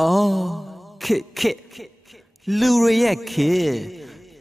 အော်ခစ်ခစ်လူတွေရဲ့ခစ်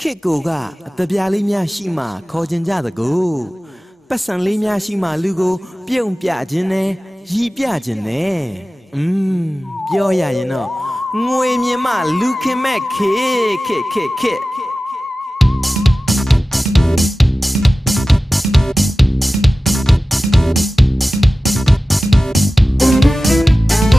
ခစ်ကိုကအတပြားလေးများရှိမှခေါ်ကြကြတကူပတ်စံလေးများရှိမှလူကို ပြုံပြခြင်းနဲ့ရီပြခြင်းနဲ့อืมပြောရရင်တော့ငွေမြင်မှလူခင်မဲ့ခစ်ခစ်ခစ်ခစ်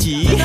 急